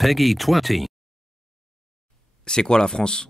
Peggy 20. C'est quoi la France?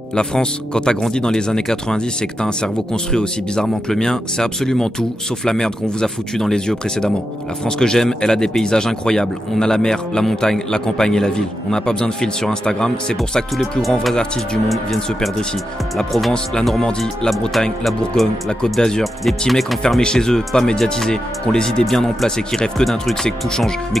La France, quand t'as grandi dans les années 90 et que t'as un cerveau construit aussi bizarrement que le mien, c'est absolument tout, sauf la merde qu'on vous a foutu dans les yeux précédemment. La France que j'aime, elle a des paysages incroyables. On a la mer, la montagne, la campagne et la ville. On n'a pas besoin de fil sur Instagram, c'est pour ça que tous les plus grands vrais artistes du monde viennent se perdre ici. La Provence, la Normandie, la Bretagne, la Bourgogne, la Côte d'Azur. Des petits mecs enfermés chez eux, pas médiatisés, qui ont les idées bien en place et qui rêvent que d'un truc, c'est que tout change, mais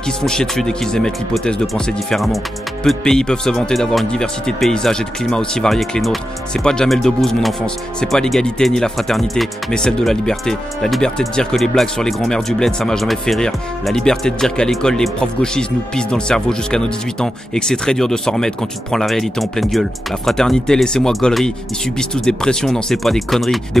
qui se font chier dessus dès qu'ils émettent l'hypothèse de penser différemment. Peu de pays peuvent se vanter d'avoir une diversité de paysages et de climats aussi variés que C'est pas Jamel Debbouze mon enfance, c'est pas l'égalité ni la fraternité, mais celle de la liberté. La liberté de dire que les blagues sur les grands-mères du bled ça m'a jamais fait rire. La liberté de dire qu'à l'école les profs gauchistes nous pissent dans le cerveau jusqu'à nos 18 ans et que c'est très dur de s'en remettre quand tu te prends la réalité en pleine gueule. La fraternité, laissez-moi gollerie, ils subissent tous des pressions, non c'est pas des conneries. Des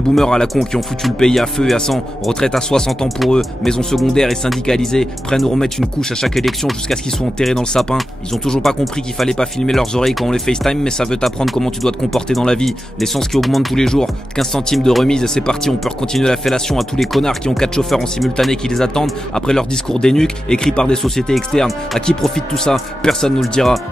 boomers à la con qui ont foutu le pays à feu et à sang, retraite à 60 ans pour eux, maison secondaire et syndicalisée, prennent nous remettre une couche à chaque élection jusqu'à ce qu'ils soient enterrés dans le sapin. Ils ont toujours pas compris qu'il fallait pas filmer leurs oreilles quand on les FaceTime, mais ça veut t'apprendre comment tu dois te dans la vie. L'essence qui augmente tous les jours, 15 centimes de remise et c'est parti, on peut continuer la fellation à tous les connards qui ont quatre chauffeurs en simultané qui les attendent après leur discours d'énuque écrit par des sociétés externes. À qui profite tout ça? Personne nous le dira.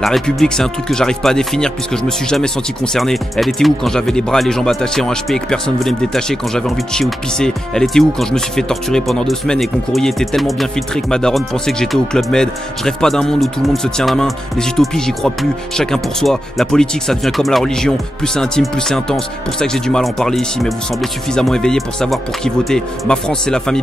La République, c'est un truc que j'arrive pas à définir puisque je me suis jamais senti concerné. Elle était où quand j'avais les bras et les jambes attachés en HP et que personne venait me détacher quand j'avais envie de chier ou de pisser? Elle était où quand je me suis fait torturer pendant deux semaines et que mon courrier était tellement bien filtré que ma daronne pensait que j'étais au Club Med? Je rêve pas d'un monde où tout le monde se tient la main. Les utopies, j'y crois plus. Chacun pour soi. La politique, ça devient comme la religion. Plus c'est intime, plus c'est intense. Pour ça que j'ai du mal à en parler ici, mais vous semblez suffisamment éveillé pour savoir pour qui voter. Ma France, c'est la famille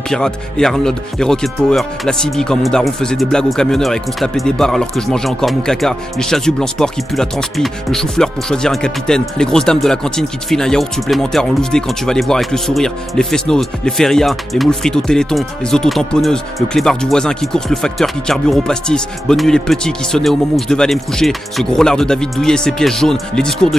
pirate, les Arnold, les Rocket Power, la CB quand mon daron faisait des blagues aux camionneurs et qu'on se tapait des barres alors que je mangeais encore mon caca, les chasubles en sport qui puent la transpi, le chou-fleur pour choisir un capitaine, les grosses dames de la cantine qui te filent un yaourt supplémentaire en loose day quand tu vas les voir avec le sourire, les fesnos, les ferias, les moules frites au téléthon, les auto-tamponneuses, le clébard du voisin qui course le facteur qui carbure au pastis, bonne nuit les petits qui sonnaient au moment où je devais aller me coucher, ce gros lard de David Douillet et ses pièces jaunes, les discours de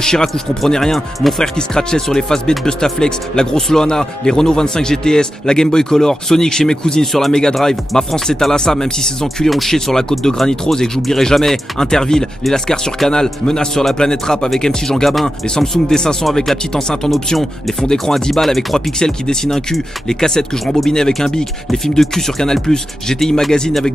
Chirac je comprenais rien, mon frère qui scratchait sur les faces B de Bustaflex, la grosse Loana, les Renault 25 GTS, la Game Boy Color, Sonic chez mes cousines sur la Mega Drive. Ma France c'est à même si ces enculés ont chié sur la côte de Granit Rose et que j'oublierai jamais. Interville, les Lascars sur Canal, menace sur la planète rap avec MC Jean Gabin, les Samsung D500 avec la petite enceinte en option, les fonds d'écran à 10 balles avec 3 pixels qui dessinent un cul, les cassettes que je rembobinais avec un bic, les films de cul sur Canal+, GTI Magazine avec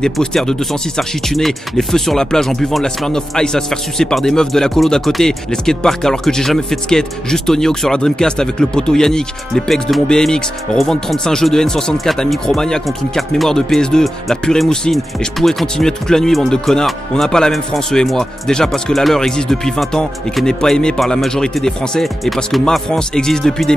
des posters de 206 archi-tunés, les feux sur la plage en buvant de la Smirnoff Ice à se faire sucer par des meufs de la colo d'à côté, les skateparks alors que j'ai jamais fait de skate, juste Tony sur la Dreamcast avec le poteau Yannick, les pecs de mon BMX, revendre 35 jeux de N64 à Micromania contre une carte mémoire de PS2, la purée mousseline, et je pourrais continuer toute la nuit, bande de connards. On n'a pas la même France, eux et moi. Déjà parce que la leur existe depuis 20 ans et qu'elle n'est pas aimée par la majorité des Français, et parce que ma France existe depuis des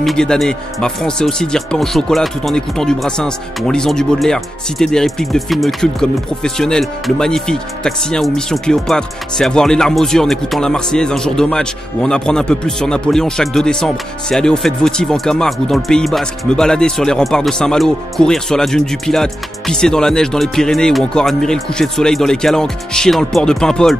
milliers d'années. Ma France, c'est aussi dire pain au chocolat tout en écoutant du Brassens ou en lisant du Baudelaire, citer des répliques de films cultes comme Le Professionnel, Le Magnifique, Taxi 1 ou Mission Cléopâtre. C'est avoir les larmes aux yeux en écoutant la Marseillaise un jour de match ou en un peu plus sur Napoléon chaque 2 décembre. C'est aller aux fêtes votives en Camargue ou dans le Pays Basque, me balader sur les remparts de Saint-Malo, courir sur la dune du Pilate, pisser dans la neige dans les Pyrénées ou encore admirer le coucher de soleil dans les Calanques, chier dans le port de Paimpol.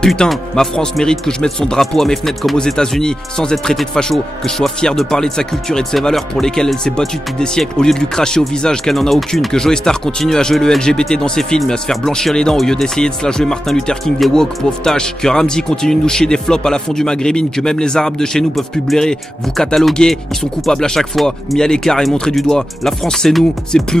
Putain, ma France mérite que je mette son drapeau à mes fenêtres comme aux États-Unis, sans être traité de facho, que je sois fier de parler de sa culture et de ses valeurs pour lesquelles elle s'est battue depuis des siècles, au lieu de lui cracher au visage qu'elle n'en a aucune, que Joe Star continue à jouer le LGBT dans ses films et à se faire blanchir les dents au lieu d'essayer de se la jouer Martin Luther King des woke, pauvre tâche, que Ramsey continue de nous chier des flops à la fond du maghrébine, que même les arabes de chez nous peuvent plus blairer, vous cataloguez, ils sont coupables à chaque fois, mis à l'écart et montrés du doigt, la France c'est nous, c'est plus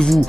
vous.